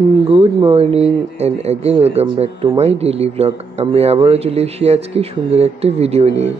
Good morning and again welcome back to my daily blog আমি আবারও চলে এসেছি আজকে সুন্দর একটা ভিডিও নিয়ে।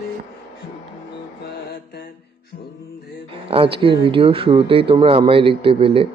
আজকের ভিডিও শুরুতেই তোমরা আমায় দেখতে পেলে।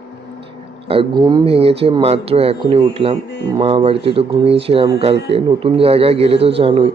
আর ঘুম ভেঙেছে মাত্র এখনই উঠলাম। মা বাড়িতে তো ঘুমিয়েছিলাম কালকে। নতুন জায়গায় গেলে তো জানোই,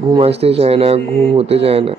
ঘুম আসতে চায় না, ঘুম হতে চায় না।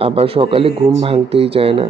আবার সকালে ঘুম ভাঙতেই চায় না।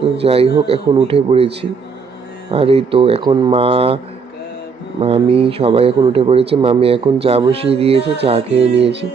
তো যাই হোক, এখন উঠে পড়েছি। আর এই তো, এখন মা মামি সবাই এখন উঠে পড়েছে। মামি এখন চা বসিয়ে দিয়েছে, চা খেয়ে নিয়েছি।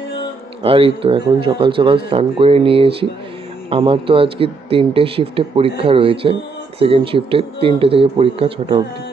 আর এই তো এখন সকাল সকাল স্নান করে নিয়েছি। আমার তো আজকে তিনটে শিফটে পরীক্ষা রয়েছে সেকেন্ড শিফটে তিনটে থেকে পরীক্ষা ছটা অবধি।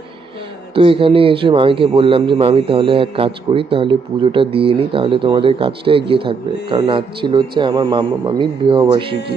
তো এখানে এসে মামিকে বললাম যে, মামি, তাহলে এক কাজ করি, তাহলে পুজোটা দিয়ে নিই, তাহলে তোমাদের কাজটা এগিয়ে থাকবে। কারণ আজ ছিল হচ্ছে আমার মামা মামির বিবাহবার্ষিকী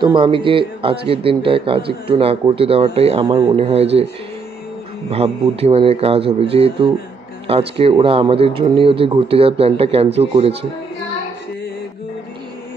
তো মামিকে আজকের দিনটায় কাজ একটু না করতে দেওয়াটাই আমার মনে হয় যে ভাব বুদ্ধিমানের কাজ হবে। যেহেতু আজকে ওরা আমাদের জন্যই ওদের ঘুরতে যাওয়ার প্ল্যানটা ক্যান্সেল করেছে।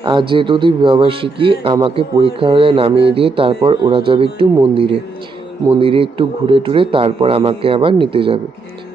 আর যেহেতু ওদের বিবাহবার্ষিকী, আমাকে পরীক্ষা হলে নামিয়ে দিয়ে তারপর ওরা যাবে একটু মন্দিরে। মন্দিরে একটু ঘুরে টুরে তারপর আমাকে আবার নিতে যাবে।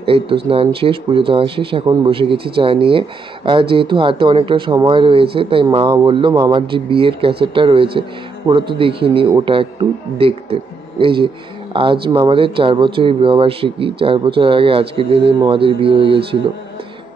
এই তো স্নান শেষ, পুজো দেওয়া শেষ, এখন বসে গেছি চা নিয়ে। আর যেহেতু হাতে অনেকটা সময় রয়েছে, তাই মা বলল, মামার যে বিয়ের ক্যাসেটটা রয়েছে, ওটা তো দেখিনি, ওটা একটু দেখতে। এই যে আজ মামাদের চার বছরের বিবাহবার্ষিকী চার বছর আগে আজকের দিনে মামাদের বিয়ে হয়ে গেছিল।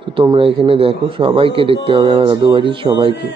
তো তোমরা এখানে দেখো, সবাইকে দেখতে হবে আমার দাদু বাড়ির সবাইকে।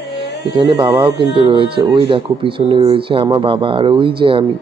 এখানে বাবাও কিন্তু রয়েছে। ওই দেখো, পিছনে রয়েছে আমার বাবা আর ওই যে আমি।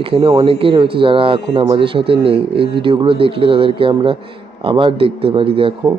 এখানে অনেকে রয়েছে যারা এখন আমাদের সাথে নেই। এই ভিডিওগুলো দেখলে তাদেরকে আমরা আবার দেখতে পারি, দেখো।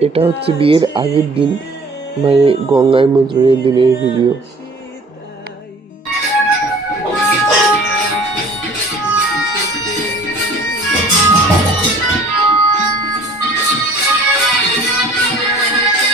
এটা হচ্ছে বিয়ের আগের দিন মানে গঙ্গায় মন্ত্রণের দিনের ভিডিও।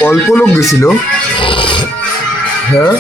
অল্প লোক গেছিল। হ্যাঁ?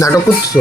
নাটক করছ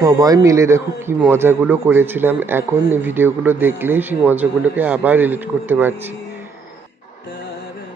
সবাই মিলে দেখো কি মজাগুলো করেছিলাম। এখন ভিডিওগুলো দেখলে সেই মজাগুলোকে আবার রিলেট করতে পারছি।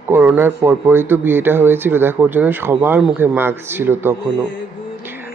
করোনার পরপরই তো বিয়েটা হয়েছিল। দেখো, ওর জন্য সবার মুখে মাস্ক ছিল তখনও।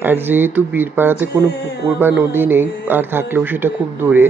আর যেহেতু বীরপাড়াতে কোনো পুকুর বা নদী নেই, আর থাকলেও সেটা খুব দূরে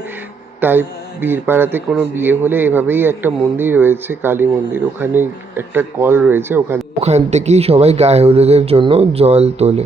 তাই বীরপাড়াতে কোনো বিয়ে হলে এভাবেই একটা মন্দির রয়েছে, কালী মন্দির। ওখানে একটা কল রয়েছে, ওখান ওখান থেকেই সবাই গায়ে হলুদের জন্য জল তোলে।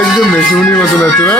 একদম মেসুমনির মতন আছে, না?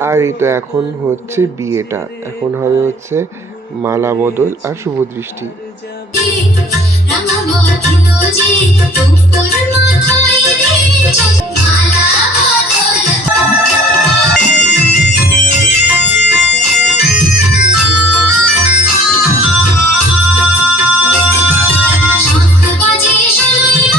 আর এই তো এখন হচ্ছে বিয়েটা। এখন হবে হচ্ছে মালা বদল আর শুভ দৃষ্টি।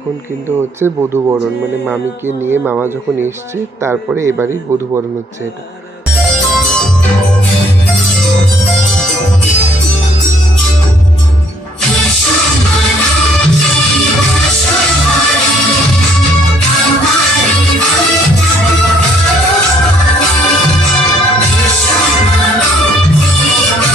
এখন কিন্তু হচ্ছে বধূবরণ মানে মামিকে নিয়ে মামা যখন এসছে, তারপরে এবারই বধূবরণ হচ্ছে এটা।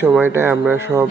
সময়টায় আমরা সব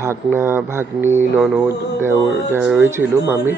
ভাগনা, ভাগ্নি, ননদ, দেওর যারা রয়েছিল, মামি,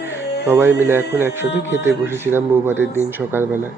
সবাই মিলে এখন একসাথে খেতে বসেছিলাম বৌভাতের দিন সকালবেলায়।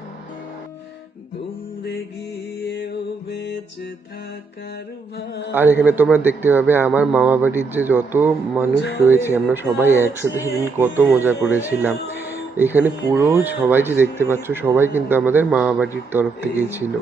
আর এখানে তোমরা দেখতে পাবে আমার মামা বাড়ির যে যত মানুষ রয়েছে, আমরা সবাই একসাথে সেদিন কত মজা করেছিলাম। এখানে পুরো সবাই যে দেখতে পাচ্ছ, সবাই কিন্তু আমাদের মামা বাড়ির তরফ থেকেই ছিল।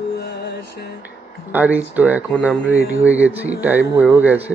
আর এই তো এখন আমরা রেডি হয়ে গেছি টাইম হয়েও গেছে।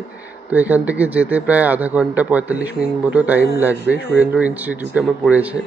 তো এখান থেকে যেতে প্রায় আধা ঘণ্টা পঁয়তাল্লিশ মিনিট মতো টাইম লাগবে। সুরেন্দ্র ইনস্টিটিউটে আমার পড়েছে।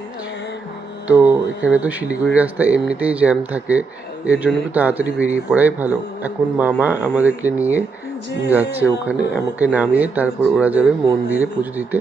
তো এখানে তো শিলিগুড়ি রাস্তা এমনিতেই জ্যাম থাকে। এর জন্য একটু তাড়াতাড়ি বেরিয়ে পড়াই ভালো। এখন মামা আমাদেরকে নিয়ে যাচ্ছে ওখানে, আমাকে নামিয়ে তারপর ওরা যাবে মন্দিরে পুজো দিতে।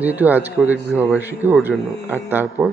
যেহেতু আজকে ওদের গৃহবার্ষিকী ওর জন্য। আর তারপর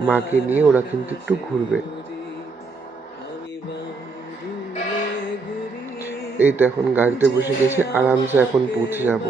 মাকে নিয়ে ওরা কিন্তু একটু ঘুরবে। এই তো এখন গাড়িতে বসে গেছে আরামসে এখন পৌঁছে যাব।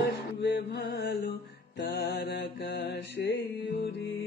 ভালো তার আকাশে উড়ি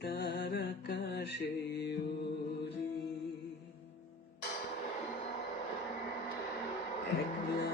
তার আকাশে উড়ি। একলা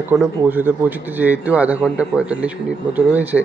এখনও পৌঁছতে পৌঁছতে যেহেতু আধা ঘণ্টা পঁয়তাল্লিশ মিনিট মতো রয়েছে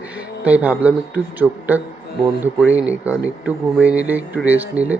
তাই ভাবলাম একটু চোখটা বন্ধ করেই নিই কারণ একটু ঘুমিয়ে নিলে একটু রেস্ট নিলে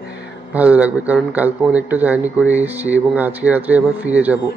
ভালো লাগবে, কারণ কালকে অনেকটা জার্নি করে এসেছি এবং আজকে রাত্রে আবার ফিরে যাব।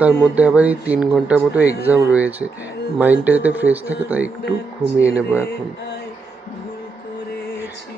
তার মধ্যে আবার এই তিন ঘণ্টার মতো এক্সাম রয়েছে। মাইন্ডটা যাতে ফ্রেশ থাকে তাই একটু ঘুমিয়ে নেব এখন।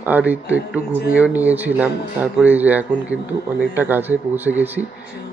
আর তো একটু ঘুমিয়েও নিয়েছিলাম। তারপরে যে এখন কিন্তু অনেকটা কাছে পৌঁছে গেছি।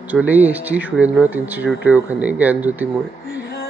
চলেই এসেছি সুরেন্দ্রনাথ ইনস্টিটিউটের ওখানে, জ্ঞানজ্যোতি মোড়ে।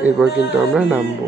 এরপর কিন্তু আমরা নামবো।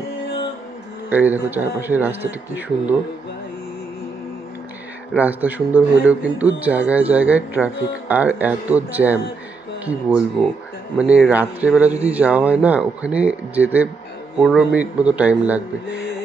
আর এই দেখো, চারপাশের রাস্তাটা কি সুন্দর। রাস্তা সুন্দর হলেও কিন্তু জায়গায় জায়গায় ট্রাফিক আর এত জ্যাম কি বলব? মানে রাত্রেবেলা যদি যাওয়া হয় না, ওখানে যেতে পনেরো মিনিট মতো টাইম লাগবে।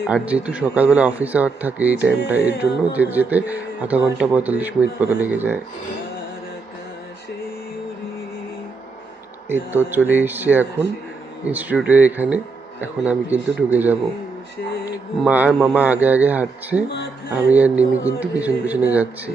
আর যেহেতু সকালবেলা অফিস আওয়ার থাকে এই টাইমটা এর জন্য যেতে যেতে আধা ঘণ্টা পঁয়তাল্লিশ মিনিট মতো লেগে যায়। এই তো চলে এসছি এখন ইনস্টিটিউটের এখানে। এখন আমি কিন্তু ঢুকে যাব। মা আর মামা আগে আগে হাঁটছে, আমি আর নিমি কিন্তু পিছন পিছনে যাচ্ছি।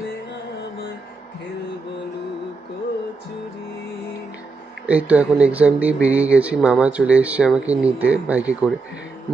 এই তো এখন এক্সাম দিয়ে বেরিয়ে গেছি, মামা চলে এসেছে আমাকে নিতে বাইকে করে।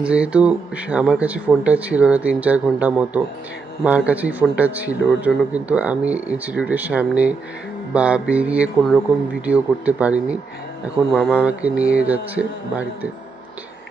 যেহেতু আমার কাছে ফোনটা ছিল না তিন চার ঘণ্টা মতো, মার কাছেই ফোনটা ছিল, ওর জন্য কিন্তু আমি ইনস্টিটিউটের সামনে বা বেরিয়ে কোনোরকম ভিডিও করতে পারিনি। এখন মামা আমাকে নিয়ে যাচ্ছে বাড়িতে।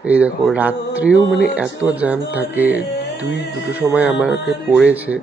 এই দেখো, রাত্রেও মানে এত জ্যাম থাকে, দুই, দুটো সময় আমাকে পড়েছে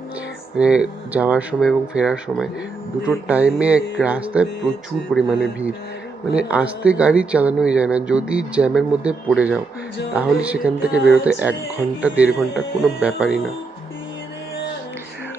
মানে যাওয়ার সময় এবং ফেরার সময়। দুটো টাইমে এক রাস্তায় প্রচুর পরিমাণে ভিড়। মানে আস্তে গাড়ি চালানোই যায় না, যদি জ্যামের মধ্যে পড়ে যাও, তাহলে সেখান থেকে বেরোতে এক ঘণ্টা, দেড় ঘণ্টা কোনো ব্যাপারই না।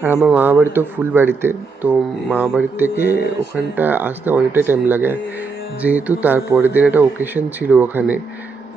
আর আমার মামা বাড়ি তো ফুল বাড়িতে, তো মামা বাড়ি থেকে ওখানটা আসতে অনেকটাই টাইম লাগে। যেহেতু তার পরের দিন একটা ওকেশন ছিল ওখানে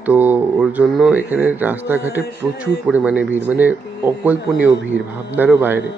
তো ওর জন্য এখানে রাস্তাঘাটে প্রচুর পরিমাণে ভিড় মানে অকল্পনীয় ভিড় ভাবনারও বাইরে।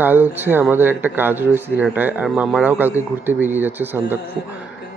কাল হচ্ছে আমাদের একটা কাজ রয়েছে দিনাটায় আর মামারাও কালকে ঘুরতে বেরিয়ে যাচ্ছে সান্দাকফু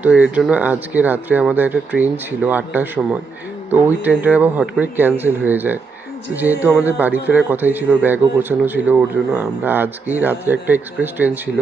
তো এর জন্য আজকে রাত্রে আমাদের একটা ট্রেন ছিল আটটার সময় তো ওই ট্রেনটা আবার হট করে ক্যান্সেল হয়ে যায়। যেহেতু আমাদের বাড়ি ফেরার কথাই ছিল, ব্যাগও গোছানো ছিল, ওর জন্য আমরা আজকেই রাত্রে একটা এক্সপ্রেস ট্রেন ছিল,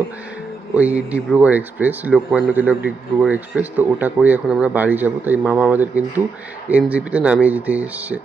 ওই ডিব্রুগড় এক্সপ্রেস, লোকমান্য তিলক ডিব্রুগড় এক্সপ্রেস, তো ওটা করে এখন আমরা বাড়ি যাব, তাই মামা আমাদের কিন্তু এনজিপিতে নামিয়ে দিতে এসছে।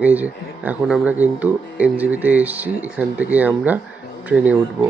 এই যে, এখন আমরা কিন্তু এনজিপিতে এসছি, এখান থেকে আমরা ট্রেনে উঠবো।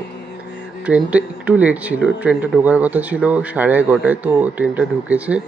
ট্রেনটা একটু লেট ছিল, ট্রেনটা ঢোকার কথা ছিল সাড়ে এগারোটায়, তো ট্রেনটা ঢুকেছে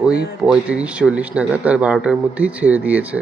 ওই পঁয়ত্রিশ চল্লিশ নাগাদ তার বারোটার মধ্যেই ছেড়ে দিয়েছে।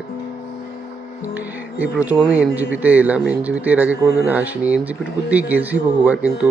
এই প্রথম আমি এনজিপিতে এলাম। এনজিপিতে এর আগে কোনোদিন আসিনি। এনজিপির উপর দিয়ে গেছি বহুবার, কিন্তু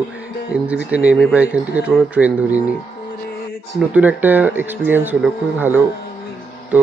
এনজিপিতে নেমে বা এখান থেকে কোনো ট্রেন ধরিনি। নতুন একটা এক্সপিরিয়েন্স হলো, খুবই ভালো। তো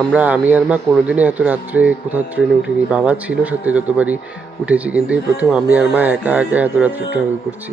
আমরা, আমি আর মা কোনোদিনই এত রাত্রে কোথাও ট্রেনে উঠিনি। বাবা ছিল সাথে যতবারই উঠেছি, কিন্তু এই প্রথম আমি আর মা একা একা এত রাত্রে ট্রাভেল করছি।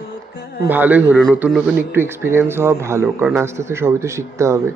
ভালোই হলো। নতুন নতুন একটু এক্সপিরিয়েন্স হওয়া ভালো, কারণ আস্তে আস্তে সবই তো শিখতে হবে।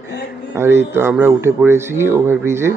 আর এই তো আমরা উঠে পড়েছি ওভারব্রিজে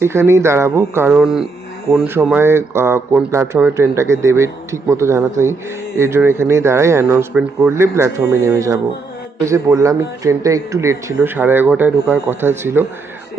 এখানেই দাঁড়াবো, কারণ কোন সময় কোন প্ল্যাটফর্মে ট্রেনটাকে দেবে ঠিক মতো জানা নেই। এর জন্য এখানেই দাঁড়াই অ্যানাউন্সমেন্ট করলে প্ল্যাটফর্মে নেমে যাব। যে বললাম ট্রেনটা একটু লেট ছিল, সাড়ে এগারোটায় ঢোকার কথা ছিল।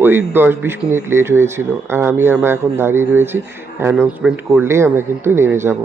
ওই দশ বিশ মিনিট লেট হয়েছিল। আর আমি আর মা এখন দাঁড়িয়ে রয়েছি অ্যানাউন্সমেন্ট করলেই আমরা কিন্তু নেমে যাব।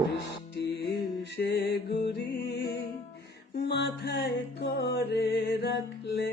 মাথায় করে রাখলে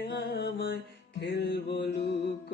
আমায় খেলব খেলব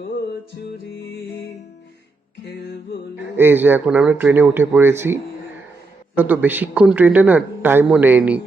এই যে এখন আমরা ট্রেনে উঠে পড়েছি। তো বেশিক্ষণ ট্রেনটা না টাইমও নেয়নি।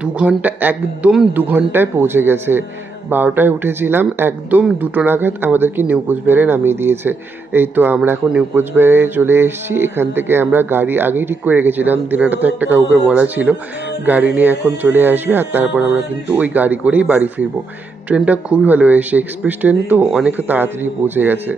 দু ঘণ্টা, একদম দু ঘন্টায় পৌঁছে গেছে। বারোটায় উঠেছিলাম, একদম দুটো নাগাদ আমাদেরকে নিউ কোচবিহারে নামিয়ে দিয়েছে। এই তো আমরা এখন নিউ কোচবিহারে চলে এসেছি। এখান থেকে আমরা গাড়ি আগেই ঠিক করে রেখেছিলাম। দিনাটাতে একটা কাউকে বলা ছিল। গাড়ি নিয়ে এখন চলে আসবে আর তারপর আমরা কিন্তু ওই গাড়ি করেই বাড়ি ফিরবো। ট্রেনটা খুবই ভালো হয়েছে। এক্সপ্রেস ট্রেন তো অনেকটা তাড়াতাড়ি পৌঁছে গেছে।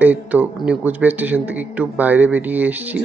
এই তো নিউ কোচবিহার স্টেশন থেকে একটু বাইরে বেরিয়ে এসেছি।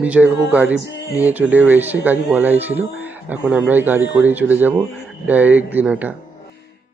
বিজয়বাবু গাড়ি নিয়ে চলেও এসছে গাড়ি বলাই ছিল। এখন আমরা এই গাড়ি করেই চলে যাব ডাইরেক্ট দিনাটা।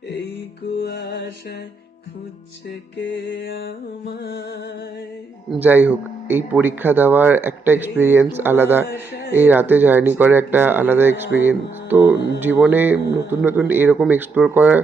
এই কুয়াশায় খুঁজছে কে আমায়? যাই হোক এই পরীক্ষা দেওয়ার একটা এক্সপিরিয়েন্স আলাদা এই রাতে জার্নি করা একটা আলাদা এক্সপিরিয়েন্স তো জীবনে নতুন নতুন এরকম এক্সপ্লোর করা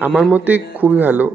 আমার মতে খুবই ভালো।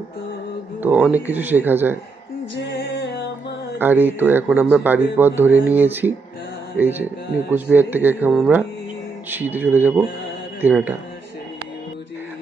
তো অনেক কিছু শেখা যায়। আর এই তো এখন আমরা বাড়ির পথ ধরে নিয়েছি। এই যে কুচবিহার থেকে এখন আমরা শীতে চলে যাব দিনাটা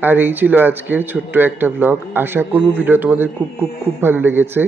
আর এই ছিল আজকের ছোট্ট একটা ব্লগ আশা করব ভিডিও তোমাদের খুব খুব খুব ভালো লেগেছে।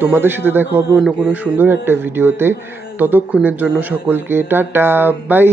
তোমাদের সাথে দেখা হবে অন্য কোনো সুন্দর একটা ভিডিওতে ততক্ষণের জন্য সকলকে টাটা বাই